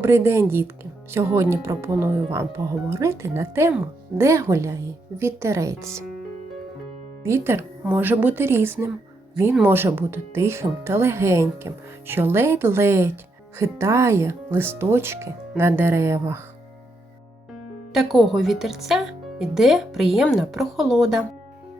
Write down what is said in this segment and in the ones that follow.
Добрий день, дітки! Сьогодні пропоную вам поговорити на тему, де гуляє вітерець. Вітер може бути різним. Він може бути тихим та легеньким, що ледь-ледь хитає листочки на деревах. Такого вітерця йде приємна прохолода.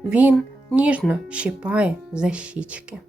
Він ніжно щипає за щічки.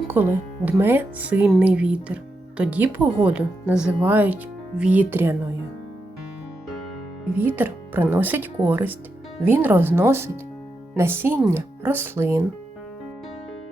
Інколи дме сильний вітер. Тоді погоду називають вітряною. Вітер приносить користь, він розносить насіння рослин,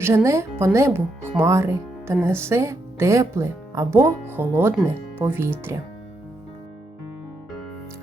жене по небу хмари та несе тепле або холодне повітря.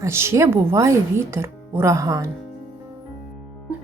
А ще буває вітер ураган.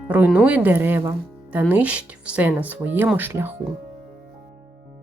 Руйнує дерева та нищить все на своєму шляху.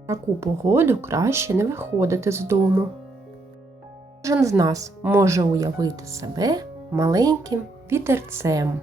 Таку погоду краще не виходити з дому. Кожен з нас може уявити себе маленьким вітерцем.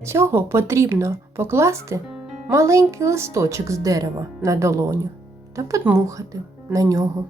Для цього потрібно покласти маленький листочок з дерева на долоню та подмухати на нього.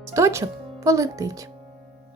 Листочок полетить.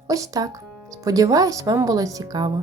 Ось так. Сподіваюсь, вам було цікаво.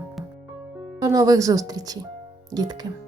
До нових зустрічей, дітки!